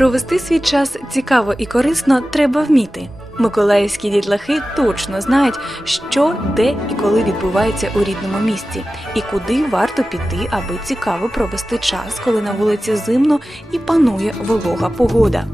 Провести свій час цікаво і корисно треба вміти. Миколаївські дітлахи точно знають, що, де і коли відбувається у рідному місті, і куди варто піти, аби цікаво провести час, коли на вулиці зимно і панує волога погода.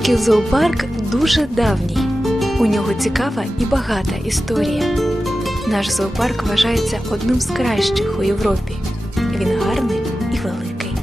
Миколаївський зоопарк дуже давній. У нього цікава і багата історія. Наш зоопарк вважається одним з кращих у Європі. Він гарний і великий.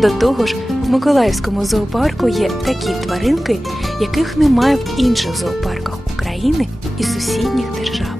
До того ж, в Миколаївському зоопарку є такі тваринки, яких немає в інших зоопарках України і сусідніх держав.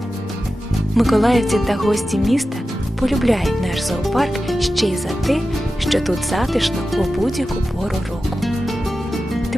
Миколаївці та гості міста полюбляють наш зоопарк ще й за те, що тут затишно у будь-яку пору року.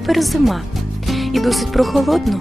Тепер зима. І досить прохолодно,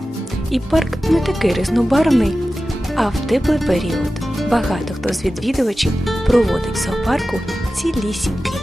і парк не такий різнобарвний, а в теплий період. Багато хто з відвідувачів проводить в зоопарку цілісінький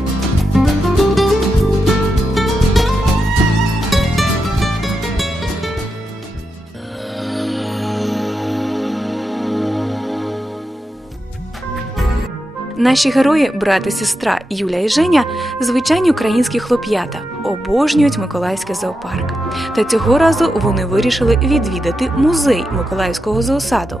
Наші герої, брат і сестра Юля і Женя, звичайні українські хлоп'ята, обожнюють Миколаївський зоопарк. Та цього разу вони вирішили відвідати музей Миколаївського зоосаду.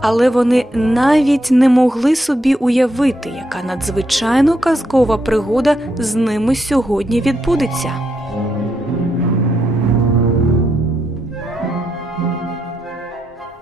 Але вони навіть не могли собі уявити, яка надзвичайно казкова пригода з ними сьогодні відбудеться.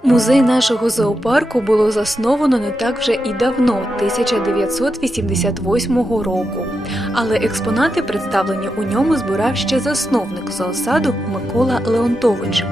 Музей нашого зоопарку було засновано не так вже і давно, 1988 року. Але експонати, представлені у ньому, збирав ще засновник зоосаду Микола Леонтович.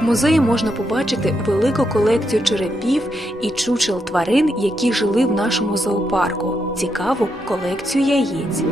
В музеї можна побачити велику колекцію черепів і чучел тварин, які жили в нашому зоопарку. Цікаву колекцію яєць.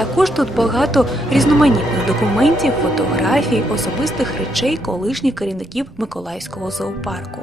Також тут багато різноманітних документів, фотографій, особистих речей колишніх керівників Миколаївського зоопарку.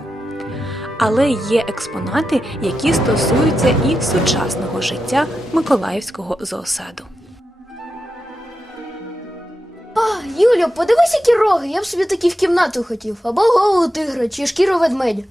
Але є експонати, які стосуються і сучасного життя Миколаївського зоосаду. А, Юлю, подивись, які роги, я б собі такі в кімнату хотів. Або голову тигра, чи шкіру ведмедя.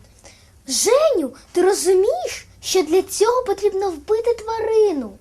Женю, ти розумієш, що для цього потрібно вбити тварину?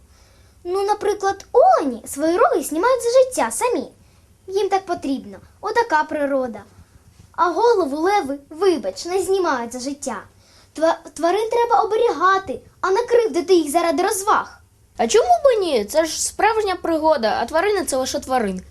Ну, наприклад, оні свої роги знімають за життя самі. Їм так потрібно. Отака природа. А голову леви, вибач, не знімають за життя. Тварин треба оберігати, а не кривдити їх заради розваг. А чому б ні? Це ж справжня пригода, а тварини це лише тварини.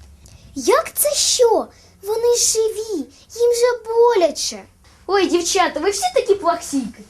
Як це що? Вони ж живі, їм же боляче. Ой, дівчата, ви всі такі плаксійки.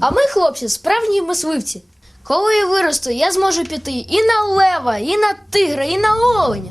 А ми, хлопці, справжні мисливці. Коли я виросту, я зможу піти і на лева, і на тигра, і на оленя.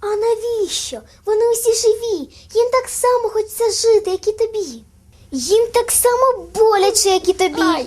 А навіщо? Вони усі живі. Їм так само хочеться жити, як і тобі. Їм так само боляче, як і тобі. Ай.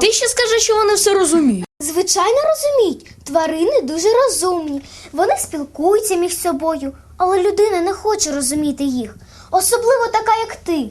Ти ще скажи, що вони все розуміють. Звичайно, розуміють, тварини дуже розумні. Вони спілкуються між собою, але людина не хоче розуміти їх, особливо така, як ти.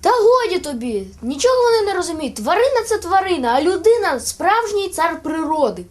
Та годі тобі, нічого вони не розуміють. Тварина це тварина, а людина справжній цар природи.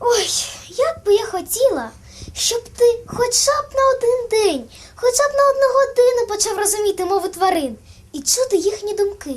Ой, як би я хотіла, щоб ти хоча б на один день, хоча б на одну годину почав розуміти мову тварин і чути їхні думки.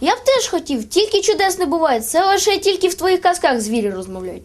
Я б теж хотів, тільки чудес не буває. Це лише тільки в твоїх казках звірі розмовляють.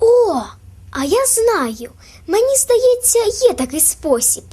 О, а я знаю. Мені здається, є такий спосіб.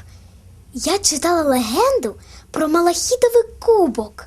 Я читала легенду про малахітовий кубок.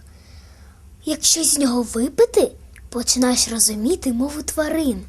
Якщо з нього випити, починаєш розуміти мову тварин.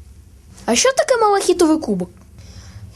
А що таке малахітовий кубок?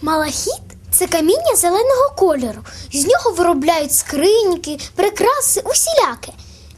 Малахіт це каміння зеленого кольору. З нього виробляють скриньки, прикраси, усіляке.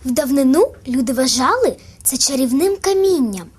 В давнину люди вважали це чарівним камінням.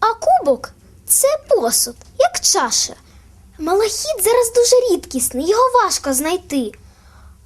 А кубок це посуд, як чаша. Малахіт зараз дуже рідкісний, його важко знайти.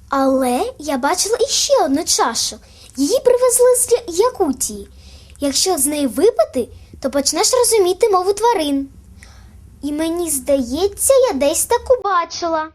Але я бачила іще одну чашу. Її привезли з Якутії. Якщо з неї випити, то почнеш розуміти мову тварин. І мені здається, я десь таку бачила.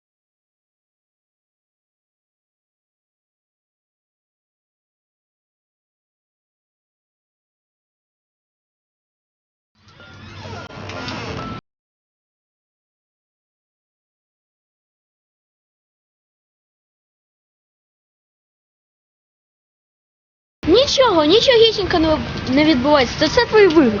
Нічого, нічого не, не відбувається. Це все твої вигоди.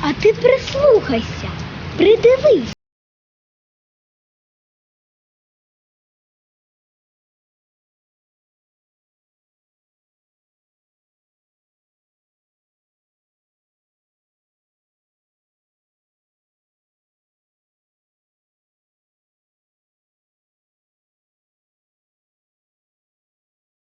А ти прислухайся, придивись.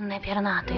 Не пірнати.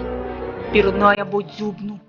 Пірная будь зубну.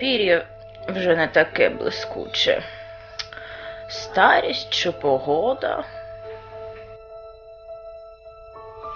Пір'я вже не таке блискуче. Старість чи погода?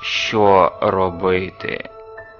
Що робити,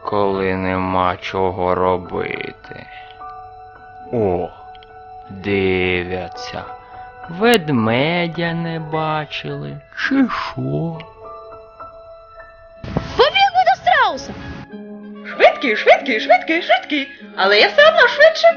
коли нема чого робити? О, дивляться. Ведмедя не бачили, чи що? Швидкий, швидкий, швидкий, швидкий. Але я все одно швидше.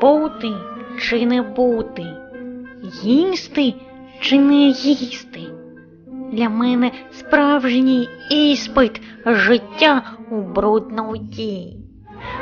Бути чи не бути? Їсти чи не їсти? Для мене справжній іспит життя у брудноті.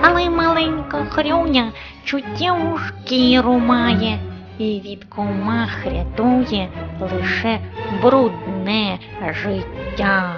Але маленька хрюня чуттєву шкіру має і від комах рятує лише брудне життя.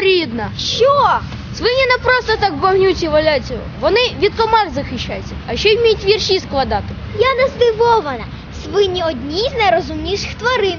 Рідна! Що? Свині не просто так багнюці валяться. Вони від комах захищаються, а ще й вміють вірші складати. Я не здивована. Свині одні з найрозумніших тварин.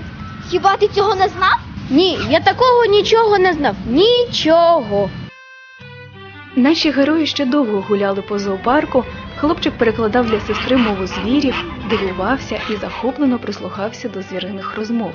Хіба ти цього не знав? Ні, я такого нічого не знав. Нічого. Наші герої ще довго гуляли по зоопарку. Хлопчик перекладав для сестри мову звірів, дивувався і захоплено прислухався до звіриних розмов.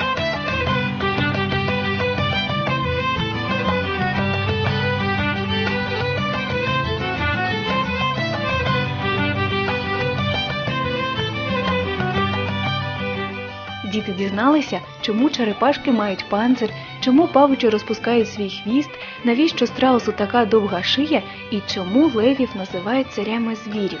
Дізналися, чому черепашки мають панцир, чому павичі розпускають свій хвіст, навіщо страусу така довга шия і чому левів називають царями звірів.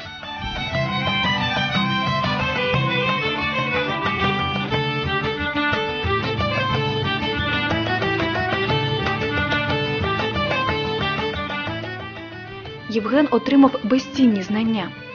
Євген отримав безцінні знання.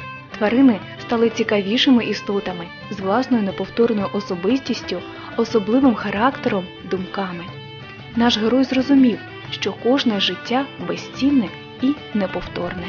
Тварини стали цікавішими істотами з власною неповторною особистістю, особливим характером, думками. Наш герой зрозумів, що кожне життя безцінне і неповторне.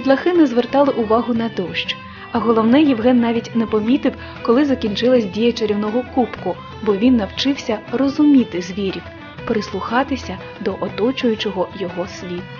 Дітлахи не звертали увагу на дощ. А головне, Євген навіть не помітив, коли закінчилась дія чарівного кубку, бо він навчився розуміти звірів, прислухатися до оточуючого його світу.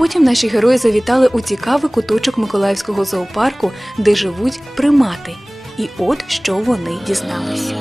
Потім наші герої завітали у цікавий куточок Миколаївського зоопарку, де живуть примати. І от що вони дізналися.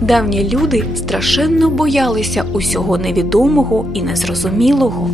Давні люди страшенно боялися усього невідомого і незрозумілого.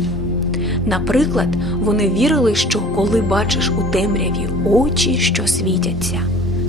Наприклад, вони вірили, що коли бачиш у темряві очі, що світяться,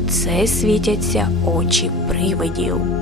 це світяться очі привидів.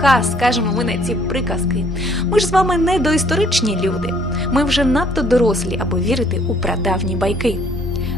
Ха-ха, скажемо ми на ці приказки. Ми ж з вами не доісторичні люди. Ми вже надто дорослі, аби вірити у прадавні байки.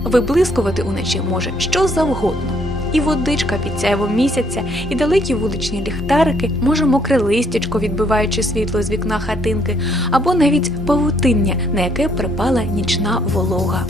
Виблискувати уночі може що завгодно. І водичка під сяйвом місяця, і далекі вуличні ліхтарики, може мокре листячко, відбиваючи світло з вікна хатинки, або навіть павутиння, на яке припала нічна волога.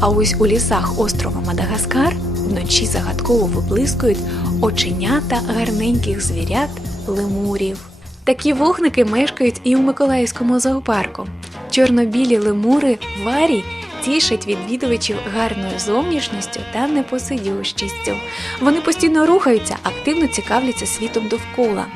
А ось у лісах острова Мадагаскар вночі загадково виблискують оченята гарненьких звірят лемурів. Такі вогники мешкають і у Миколаївському зоопарку. Чорнобілі лемури варі тішать відвідувачів гарною зовнішністю та непосидющістю. Вони постійно рухаються, активно цікавляться світом довкола.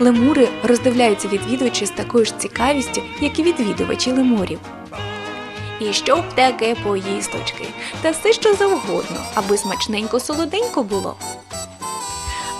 Лемури роздивляються відвідувачі з такою ж цікавістю, як і відвідувачі лемурів. І щоб таке поїсточки, та все що завгодно, аби смачненько солоденько було.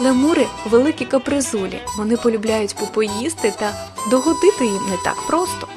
Лемури великі капризулі, вони полюбляють попоїсти та догодити їм не так просто.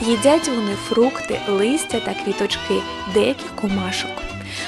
Їдять вони фрукти, листя та квіточки, деяких комашок.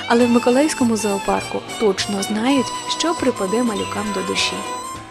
Але в Миколаївському зоопарку точно знають, що припаде малюкам до душі.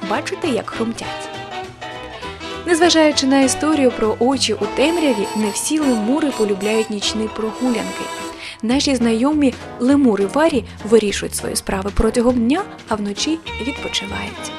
Бачите, як хрумтять. Незважаючи на історію про очі у темряві, не всі лемури полюбляють нічні прогулянки. Наші знайомі лемури варі вирішують свої справи протягом дня, а вночі відпочивають.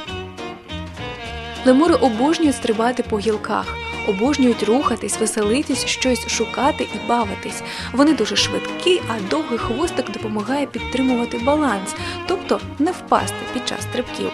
Лемури обожнюють стрибати по гілках, обожнюють рухатись, веселитись, щось шукати і бавитись. Вони дуже швидкі, а довгий хвостик допомагає підтримувати баланс, тобто не впасти під час стрибків.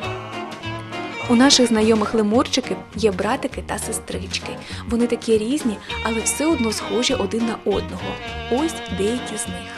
У наших знайомих лемурчиків є братики та сестрички. Вони такі різні, але все одно схожі один на одного. Ось деякі з них.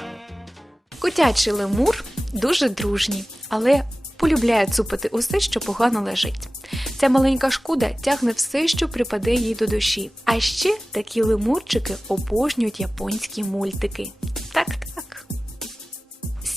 Котячий лемур дуже дружній, але полюбляє цупити усе, що погано лежить. Ця маленька шкуда тягне все, що припаде їй до душі. А ще такі лемурчики обожнюють японські мультики.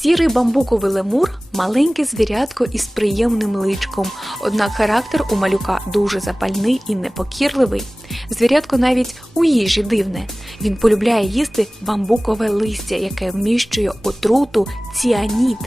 Сірий бамбуковий лемур маленьке звірятко із приємним личком, однак характер у малюка дуже запальний і непокірливий. Звірятко навіть у їжі дивне. Він полюбляє їсти бамбукове листя, яке вміщує отруту ціаніт.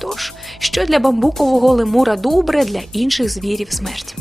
Тож, що для бамбукового лемура добре, для інших звірів смерть.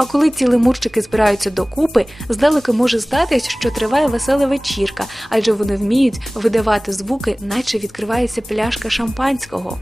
А коли ці лемурчики збираються докупи, здалеку може здатись, що триває весела вечірка, адже вони вміють видавати звуки, наче відкривається пляшка шампанського.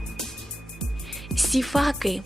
Сіфаки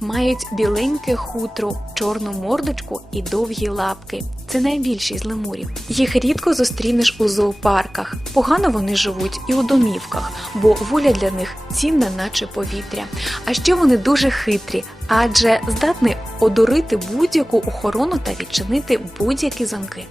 мають біленьке хутро, чорну мордочку і довгі лапки. Це найбільші з лемурів. Їх рідко зустрінеш у зоопарках. Погано вони живуть і у домівках, бо воля для них цінна, наче повітря. А ще вони дуже хитрі, адже здатні одурити будь-яку охорону та відчинити будь-які замки.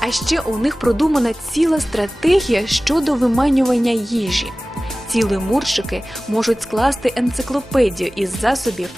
А ще у них продумана ціла стратегія щодо виманювання їжі. Ці лемурчики можуть скласти енциклопедію із засобів,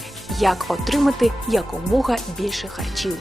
як отримати якомога більше харчів.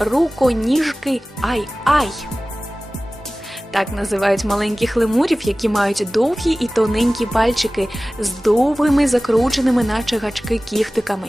Руконіжки ай-ай. Так називають маленьких лемурів, які мають довгі і тоненькі пальчики з довгими закрученими, наче гачки кіхтиками.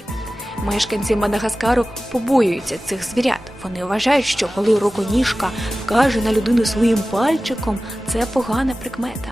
Мешканці Мадагаскару побоюються цих звірят. Вони вважають, що коли руконіжка вкаже на людину своїм пальчиком, це погана прикмета.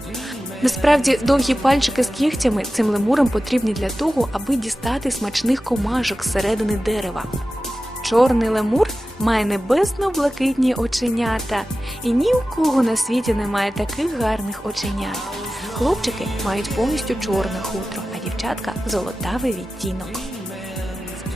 Насправді, довгі пальчики з кігтями цим лемурам потрібні для того, аби дістати смачних комашок зсередини дерева. Чорний лемур має небесно-блакитні оченята, і ні у кого на світі немає таких гарних оченят. Хлопчики мають повністю чорне хутро, а дівчатка золотавий відтінок.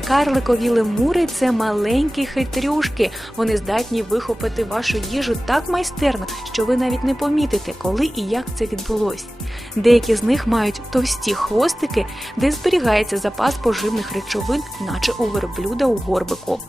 Карликові лемури це маленькі хитрюшки. Вони здатні вихопити вашу їжу так майстерно, що ви навіть не помітите, коли і як це відбулось. Деякі з них мають товсті хвостики, де зберігається запас поживних речовин, наче у верблюда у горбику.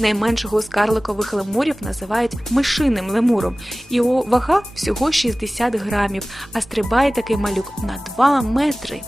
Найменшого з карликових лемурів називають мишиним лемуром. Його вага всього 60 грамів, а стрибає такий малюк на 2 метри.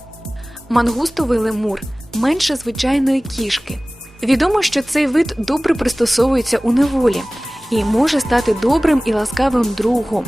Мангустовий лемур менше звичайної кішки. Відомо, що цей вид добре пристосовується у неволі і може стати добрим і ласкавим другом.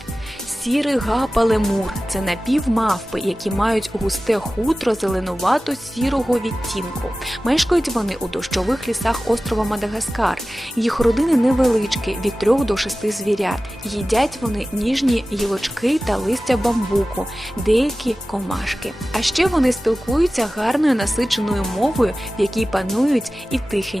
Сірий гапа лемур це напівмавпи, які мають густе хутро зеленувато сірого відтінку. Мешкають вони у дощових лісах острова Мадагаскар. Їх родини невеличкі від трьох до шести звірят. Їдять вони ніжні гілочки та листя бамбуку, деякі комашки. А ще вони спілкуються гарною насиченою мовою, в якій панують і тихе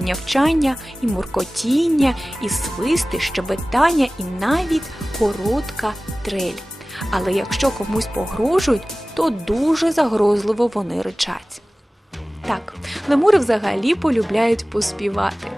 нявчання, і муркотіння, і свисти, щебетання, і навіть коротка трель. Але якщо комусь погрожують, то дуже загрозливо вони ричать. Так, лемури взагалі полюбляють поспівати.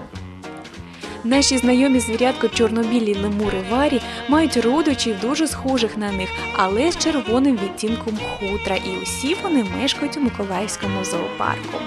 Наші знайомі звірятко чорнобілі лемури варі мають родичів дуже схожих на них, але з червоним відтінком хутра, і усі вони мешкають у Миколаївському зоопарку.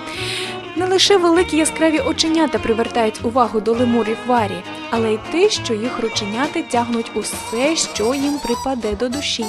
Не лише великі яскраві оченята привертають увагу до лемурів варі, але й те, що їх рученята тягнуть усе, що їм припаде до душі.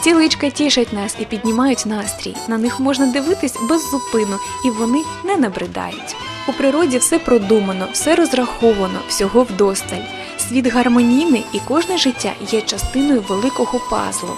Ці личка тішать нас і піднімають настрій. На них можна дивитись без зупину, і вони не набридають. У природі все продумано, все розраховано, всього вдосталь. Світ гармонійний і кожне життя є частиною великого пазлу.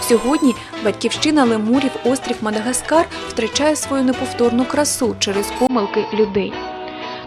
Сьогодні батьківщина лемурів острів Мадагаскар втрачає свою неповторну красу через помилки людей.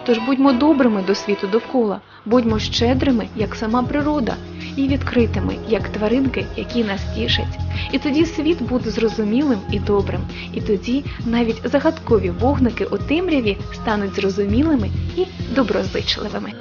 Тож будьмо добрими до світу довкола, будьмо щедрими, як сама природа, і відкритими, як тваринки, які нас тішать. І тоді світ буде зрозумілим і добрим, і тоді навіть загадкові вогники у темряві стануть зрозумілими і доброзичливими.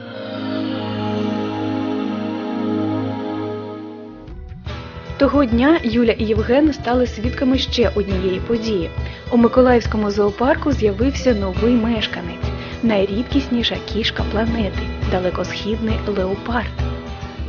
Того дня Юля і Євген стали свідками ще однієї події. У Миколаївському зоопарку з'явився новий мешканець найрідкісніша кішка планети далекосхідний леопард.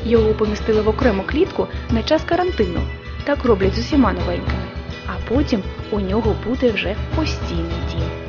Його помістили в окрему клітку на час карантину. Так роблять з усіма новенькими. А потім у нього буде вже постійний дім.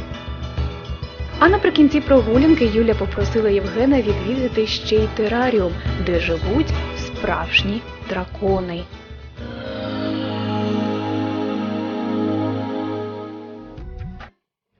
А наприкінці прогулянки Юля попросила Євгена відвідати ще й тераріум, де живуть справжні дракони.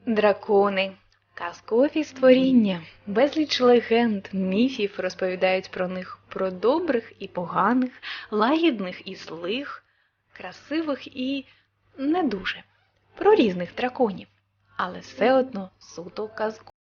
Дракони. Казкові створіння, безліч легенд, міфів розповідають про них про добрих і поганих, лагідних і злих, красивих і не дуже, про різних драконів, але все одно суто казкові.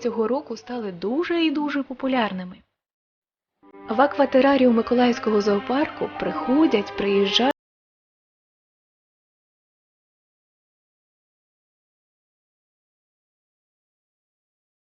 Цього року стали дуже і дуже популярними. В акватерарію Миколаївського зоопарку приходять, приїжджають.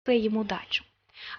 Це їм удачу.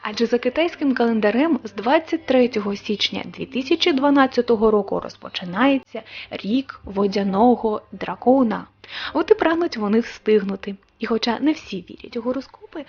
Адже за китайським календарем з 23 січня 2012 року розпочинається рік водяного дракона. От і прагнуть вони встигнути. І хоча не всі вірять у гороскопи,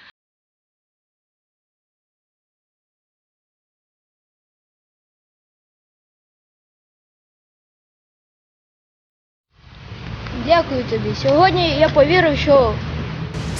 Дякую тобі. Сьогодні я повірив, що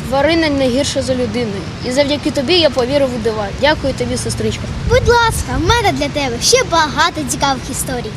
тварина не гірша за людину. І завдяки тобі я повірив у дива. Дякую тобі, сестричка. Будь ласка, в мене для тебе ще багато цікавих історій.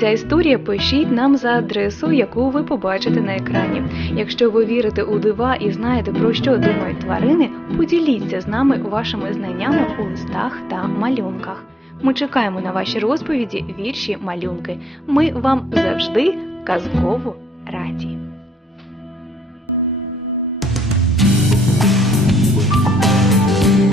Ця історія пишіть нам за адресу, яку ви побачите на екрані. Якщо ви вірите у дива і знаєте про що думають тварини, поділіться з нами вашими знаннями у листах та малюнках. Ми чекаємо на ваші розповіді, вірші, малюнки. Ми вам завжди казково раді.